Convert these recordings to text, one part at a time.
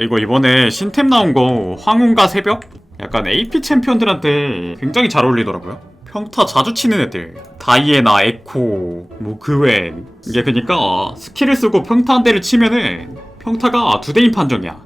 이거 이번에 신템 나온 거 황혼과 새벽? 약간 AP 챔피언들한테 굉장히 잘 어울리더라고요. 평타 자주 치는 애들 다이애나, 에코, 뭐 그웬 이게 그니까 스킬을 쓰고 평타 한 대를 치면은 평타가 두 대인 판정이야.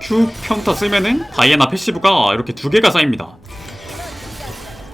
Q 평타 쓰면은 다이애나 패시브가 이렇게 두 개가 쌓입니다.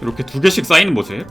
이렇게 두 개씩 쌓이는 모습.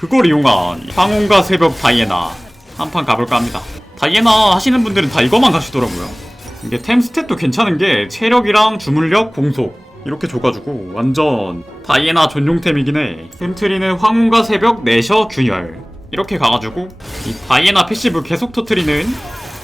그걸 이용한 황혼과 새벽 다이애나 한 판 가볼까 합니다. 다이애나 하시는 분들은 다 이거만 가시더라고요. 이게 템 스탯도 괜찮은 게 체력이랑 주물력, 공속 이렇게 줘가지고 완전 다이애나 전용템이긴 해. 템트리는 황혼과 새벽, 내셔, 균열 이렇게 가가지고 이 다이애나 패시브 계속 터트리는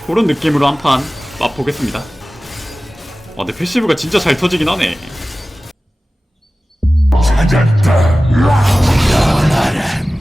그런 느낌으로 한 판 맛보겠습니다. 아 근데 패시브가 진짜 잘 터지긴 하네.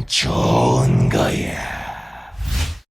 좋은 거야.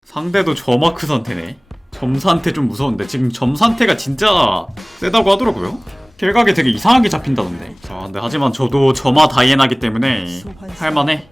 상대도 저마크 상태네. 점 상태 좀 무서운데 지금 점 상태가 진짜 세다고 하더라고요. 킬각이 되게 이상하게 잡힌다던데. 자, 근데 하지만 저도 점화 다이애나기 때문에 할만해.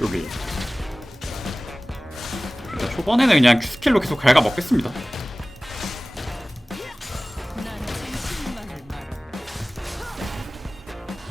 여기. 일단 초반에는 그냥 Q스킬로 계속 갉아 먹겠습니다.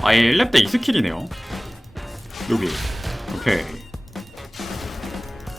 아예 1렙 때 2스킬이네요. 여기. 오케이.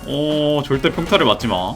오 절대 평타를 맞지 마.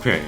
오케이.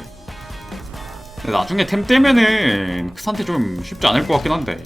나중에 템 떼면은 크산테 좀 쉽지 않을 것 같긴 한데.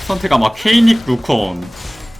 크산테가 막 케이닉 루컨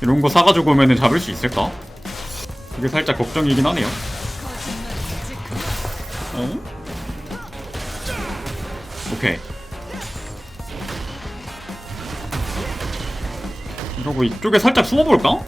이런 거 사가지고 오면은 잡을 수 있을까? 그게 살짝 걱정이긴 하네요. 어? 오케이. 이러고 이쪽에 살짝 숨어볼까?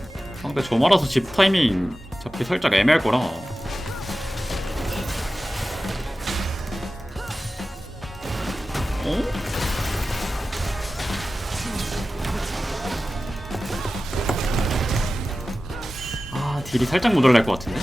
상대 저 말아서 집 타이밍 잡기 살짝 애매할 거라 딜이 살짝 모자랄 것 같은데?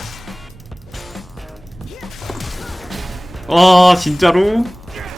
와 진짜로?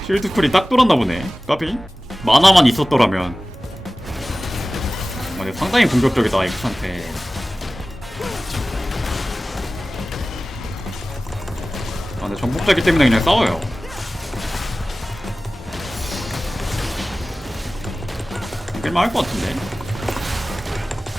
쉴드 쿨이 딱 돌았나 보네. 까비? 만화만 있었더라면. 아, 상당히 공격적이다 엑스한테. 아 근데 정복자기 때문에 그냥 싸워요. 이길만 할 것 같은데?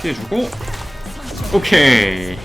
피해주고 오케이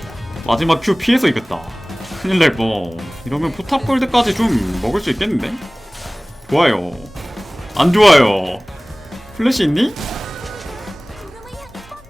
마지막 큐 피해서 이겼다 큰일 날뻔 이러면 포탑 골드까지 좀 먹을 수 있겠는데? 좋아요 안 좋아요 플래시 있니?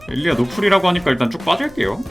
엘리아 노플이라고 하니까 일단 쭉 빠질게요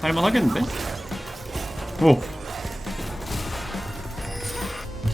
할만하겠는데? 오.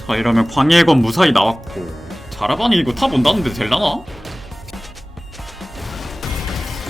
자 이러면 광해의 건 무사히 나왔고 자라반이 이거 탑 온다는데 될라나?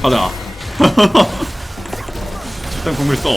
가자 일단 공을 써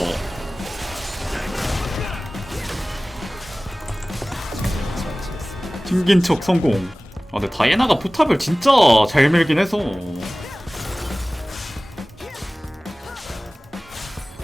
튕긴 척 성공 아 근데 다이애나가 포탑을 진짜 잘 밀긴 해서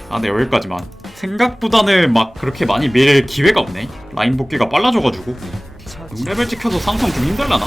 아, 네, 여기까지만. 생각보다는 막 그렇게 많이 밀 기회가 없네. 라인 복귀가 빨라져가지고. 6레벨 찍혀서 상성 좀 힘들라나?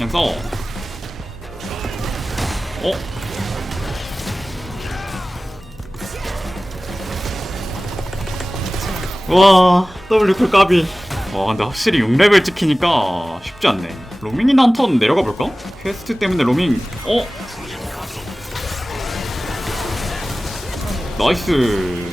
그냥 싸워. 어? 와, W쿨 까비. 와, 근데 확실히 6레벨 찍히니까 쉽지 않네. 로밍이나 한 턴 내려가 볼까? 퀘스트 때문에 로밍, 어? 나이스.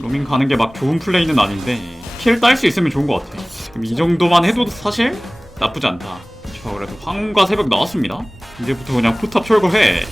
로밍 가는 게 막 좋은 플레이는 아닌데, 킬 딸 수 있으면 좋은 것 같아. 지금 이 정도만 해도 사실 나쁘지 않다. 저 그래도 황과 새벽 나왔습니다. 이제부터 그냥 포탑 철거해.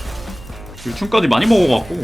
유충까지 많이 먹어갖고.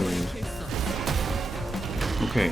오케이.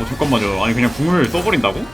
어 잠깐만요 아니 그냥 궁을 써버린다고?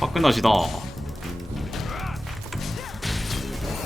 화끈하시다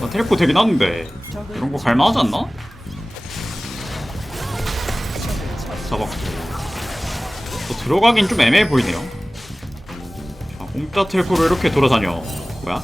나 텔포 되긴 하는데 이런 거 갈만하지 않나? 잡았고 또 들어가긴 좀 애매해 보이네요 자 공짜 텔포로 이렇게 돌아다녀 뭐야?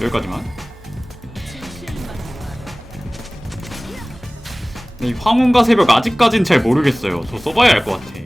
여기까지만 이 황혼과 새벽 아직까진 잘 모르겠어요. 저 써봐야 알 것 같아.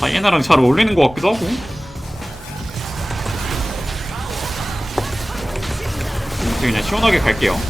다이애나랑 잘 어울리는 것 같기도 하고. 이렇게 그냥 시원하게 갈게요.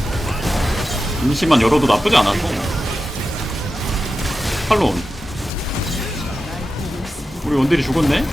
임시만 열어도 나쁘지 않아서. 탈론. 우리 원딜이 죽었네?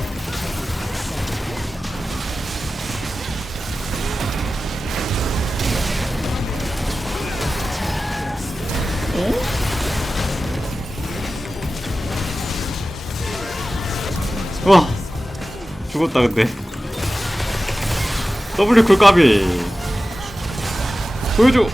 와 죽었다 근데 W 쿨 까비 보여줘.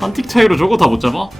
한 틱 차이로 저거 다 못 잡아? 어?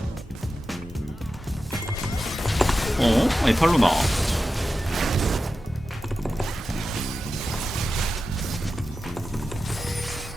아니 탈로나.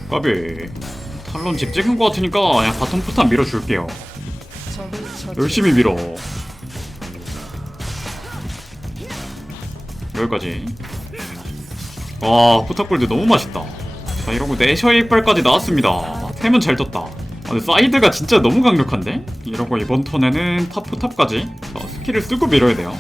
까비. 탈론 집 찍은 거 같으니까 그냥 바텀 포탄 밀어줄게요. 열심히 밀어. 여기까지. 와 포탑골드 너무 맛있다 자 이러고 내셔의 이빨까지 나왔습니다. 템은 잘 떴다. 아, 근데 사이드가 진짜 너무 강력한데? 이러고 이번 턴에는 탑 포탑까지 자, 스킬을 쓰고 밀어야 돼요.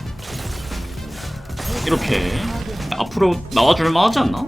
이렇게. 앞으로 나와줄 만 하지 않나?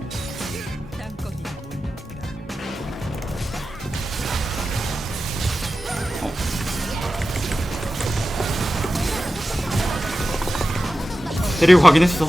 데리고 가긴 했어.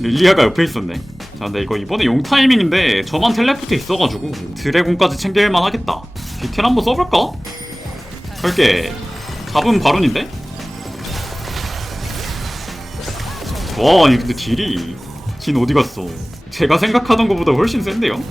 릴리아가 옆에 있었네 자 근데 이거 이번에 용 타이밍인데 저만 텔레포트 있어가지고 드래곤까지 챙길만 하겠다 디텔 한번 써볼까? 설계 답은 바론인데? 와 아니 근데 딜이 진 어디 갔어 제가 생각하던 것보다 훨씬 센데요? 어?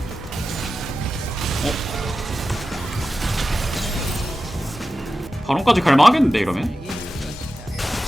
바론까지 갈만하겠는데 이러면?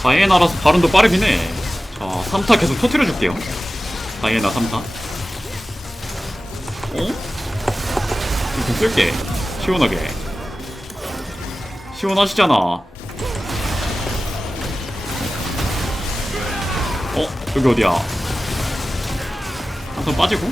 다이애나라서 바론도 빠르긴 해 자, 3타 계속 터트려줄게요. 다이애나 3타. 어? 이렇게 쓸게. 시원하게. 시원하시잖아. 어? 여기 어디야? 한턴 빠지고.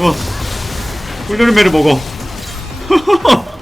우와. 꿀르르메를 먹어.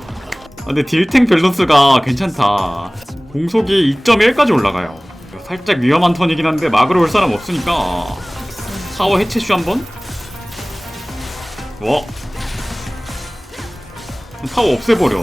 아, 근데 딜탱 밸런스가 괜찮다. 공속이 2.1까지 올라가요. 살짝 위험한 턴이긴 한데 막으러 올 사람 없으니까 타워 해체슈 한번? 와 타워 없애버려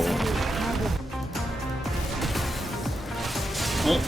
어?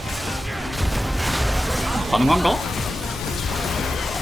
가능한가?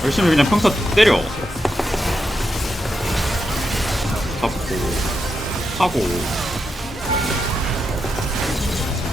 열심히 그냥 평타 때려 잡고 하고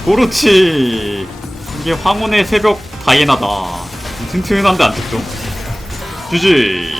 그렇지 이게 황혼의 새벽 다이애나다. 튼튼한데 안 죽죠 주지.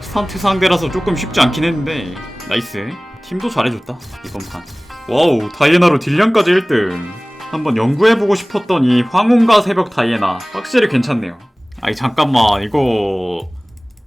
스탄트 상대라서 조금 쉽지 않긴 했는데. 나이스. 팀도 잘해줬다 이번 판. 와우 다이애나로 딜량까지 1등. 한번 연구해보고 싶었던 이 황혼과 새벽 다이애나 확실히 괜찮네요. 아니 잠깐만 이거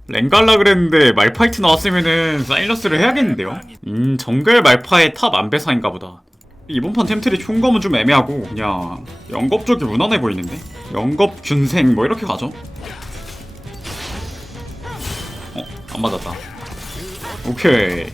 랭갈라 그랬는데 말파이트 나왔으면은 사일러스를 해야겠는데요? 음 정글 말파의 탑 안배사인가 보다 이번 판 템트리 총검은 좀 애매하고 그냥 영겁 쪽이 무난해 보이는데? 영겁 균생 뭐 이렇게 가죠? 어? 안 맞았다 오케이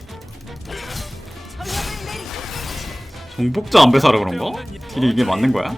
정복자 안배사라 그런가? 딜이 이게 맞는 거야?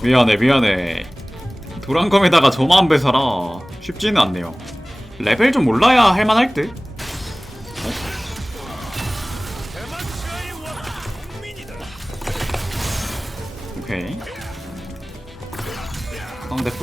미안해 미안해 도란검에다가 저마 안배사라 쉽지는 않네요 레벨 좀 올라야 할만할 듯?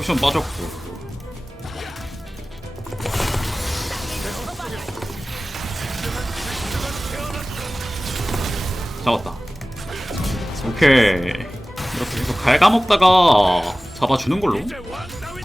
쿠션 빠졌고. 잡았다. 오케이. 이렇게 계속 갉아먹다가 잡아주는 걸로.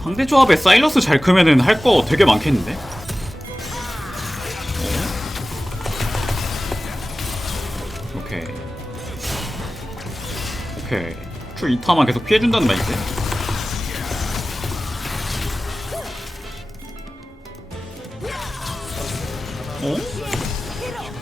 상대 조합에 사일러스 잘 크면은 할 거 되게 많겠는데? 어? 오케이. 오케이. 큐 2타만 계속 피해준다는 말이지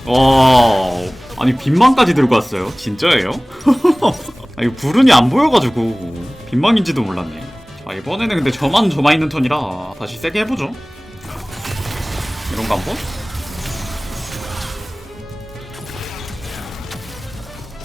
와 아니 빈방까지 들고 왔어요? 진짜예요? 아 이거 불운이 안 보여가지고 빈방인지도 몰랐네. 아 이번에는 근데 저만 저만 있는 턴이라 다시 세게 해보죠. 이런 거 한번?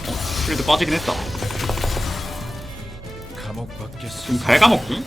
어, 쉴드 빠지긴 했다. 지금 갈가먹기?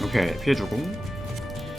이렇게 피해주고.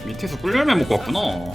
밑에서 꿀열매 먹고 왔구나.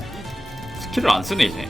스킬을 안 쓰네 이제.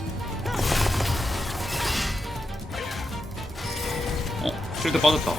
실드 빠졌다.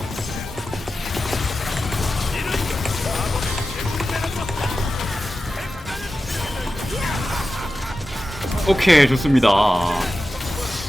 오케이 좋습니다.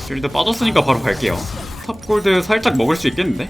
실드 빠졌으니까 바로 갈게요. 탑골드 살짝 먹을 수 있겠는데?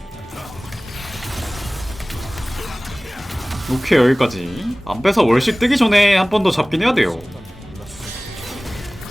오케이 여기까지. 안 빼서 월식 뜨기 전에 한 번 더 잡긴 해야 돼요.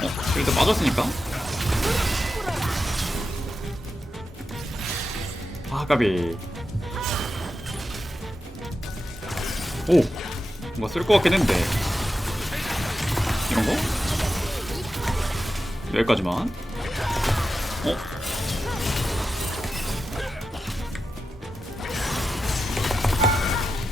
어? 실드 빠졌으니까 아 까비 오! 뭔가 쓸것 같긴 했는데 이런 거? 여기까지만 어?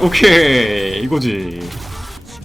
오케이 이거지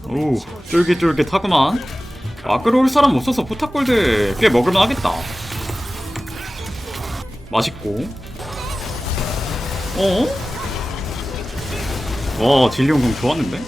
오 쫄깃쫄깃하구만 아크로 올 사람 없어서 포탑골드 꽤 먹을만 하겠다 맛있고 어? 와 진리용공 좋았는데?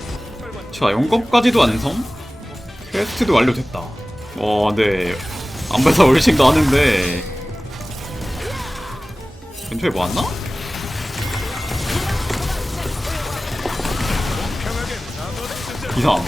자 영겁까지도 완성? 퀘스트도 완료됐다 와네 안배사 월식 나왔는데 근처에 뭐 왔나? 이상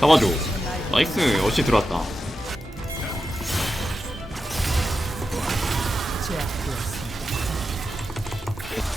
잡아줘 나이스 어시 들어왔다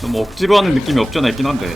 너무 억지로 하는 느낌이 없잖아 있긴 한데.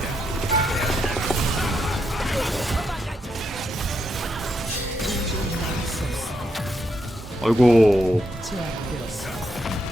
아이고.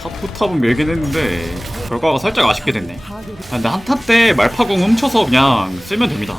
탑포탑은 밀긴 했는데 결과가 살짝 아쉽게 됐네. 아, 근데 한타 때 말파궁 훔쳐서 그냥 쓰면 됩니다.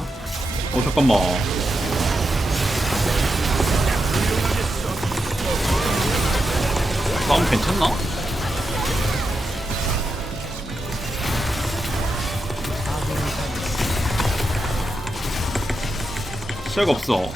어 잠깐만. 싸움 괜찮나? 시야가 없어.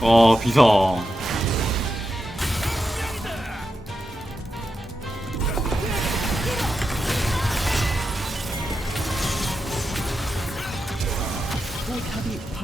와 비상.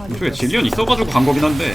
이쪽에 질리언 있어가지고 간 거긴 한데.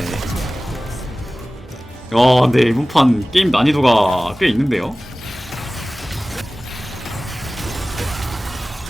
야 근데 이번 판 게임 난이도가 꽤 있는데요?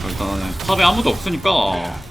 일단은 탑에 아무도 없으니까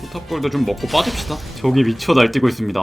포탑골도 좀 먹고 빠집시다 저기 미쳐 날뛰고 있습니다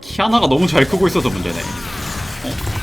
키아나가 너무 잘 크고 있어서 문제네 어?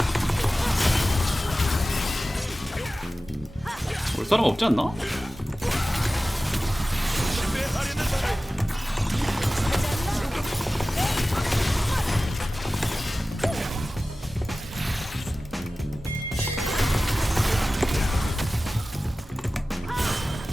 올 사람 없지 않나?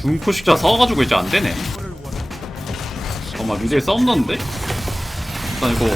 중포식자 사와가지고 이제 안되네 잠깐만 미드에 싸움 났는데? 일단 이거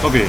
까비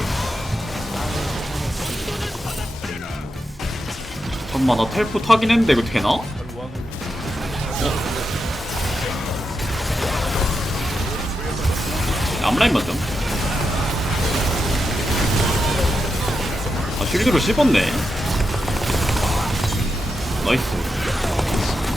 잠깐만 나 텔포 타긴 했는데 이거 되나? 어? 앞라인 먼저 아 쉴드로 씹었네 나이스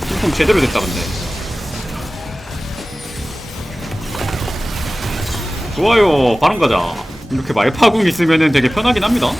핑퐁 제대로 됐다 근데 좋아요. 바론 가자. 이렇게 말파궁 있으면은 되게 편하긴 합니다.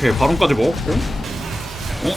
이렇게 바론까지 먹었고. 어?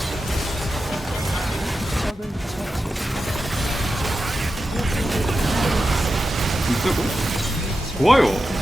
좀 쓰고? 좋아요.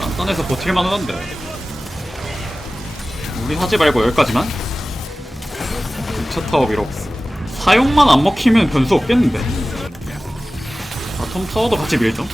단단해서 버틸만은 한데. 우리 하지 말고 여기까지만 2차 타워 밀어 사용만 안 먹히면 변수 없겠는데 바텀 타워도 같이 밀죠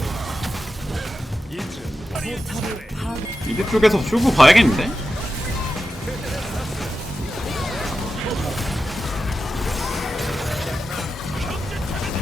미드 쪽에서 쇼부 봐야겠는데?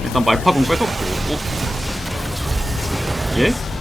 일단 말파군 뺏었고 어? 예?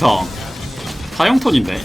이상. 사형턴인데?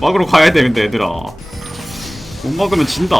막으로 가야 돼 근데 얘들아. 못 막으면 진다.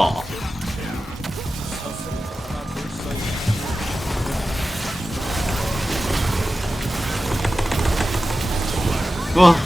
와.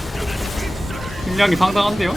힘량이 상당한데요?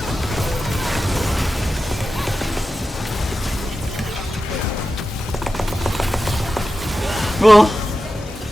와.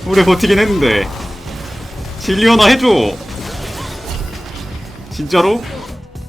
오래 버티긴 했는데. 진리언나 해줘 진짜로?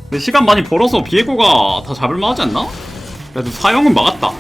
근데 시간 많이 벌어서 비에고가 다 잡을만 하지 않나? 그래도 사형은 막았다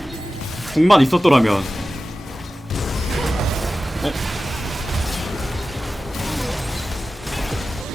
궁만 있었더라면 어?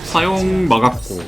사용 막았고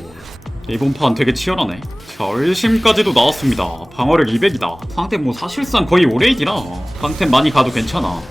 이번 판 되게 치열하네 결심까지도 나왔습니다 방어력 200이다 상대 뭐 사실상 거의 오레이디라 강템 많이 가도 괜찮아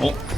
어?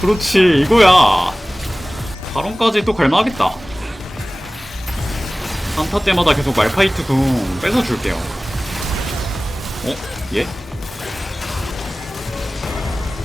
그렇지 이거야 바론까지 또 갈만하겠다 한타 때마다 계속 말파이트 궁 뺏어줄게요 어? 예?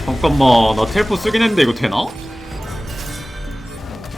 잠깐만 나 텔포 쓰긴 했는데 이거 되나?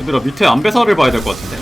얘들아 밑에 안배사를 봐야 될 것 같은데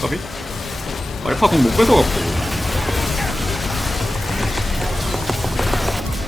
까비? 궁못 뺏어갖고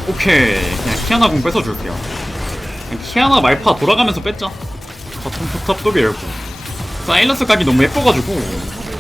오케이. 그냥 키아나 궁 뺏어줄게요. 그냥 키아나 말파 돌아가면서 뺐자 바텀 포탑 또 열고. 사일러스 각이 너무 예뻐가지고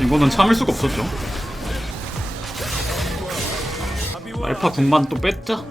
이거는 참을 수가 없었죠? 말파 궁만 또 뺐자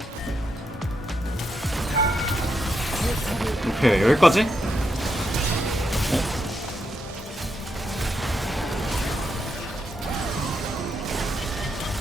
오케이 여기까지? 어?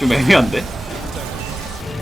좀 애매한데?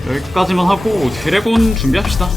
여기까지만 하고 드래곤 준비합시다.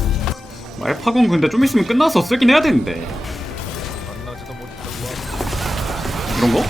말파군 근데 좀 있으면 끝나서 쓰긴 해야 되는데. 이런 거?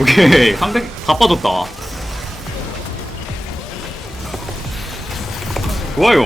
오케이. 상대 다 빠졌다. 좋아요.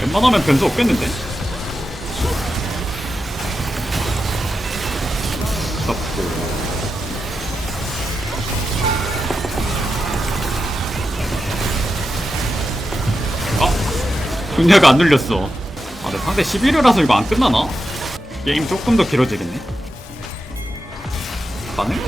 웬만하면 변수 없겠는데? 분야가 안 눌렸어 아 근데 상대 11회라서 이거 안 끝나나? 게임 조금 더 길어지겠네 가능?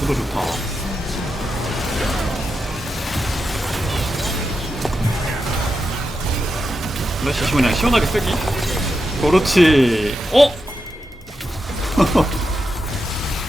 구도 좋다 플래시 그냥 시원하게 쓰기 그렇지 어?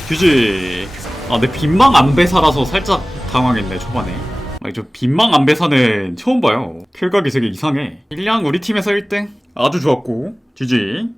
규지 아 근데 빈망 안배사라서 살짝 당황했네 초반에. 아니 저 빈망 안배사는 처음 봐요. 킬각이 되게 이상해. 일량 우리 팀에서 1등? 아주 좋았고. GG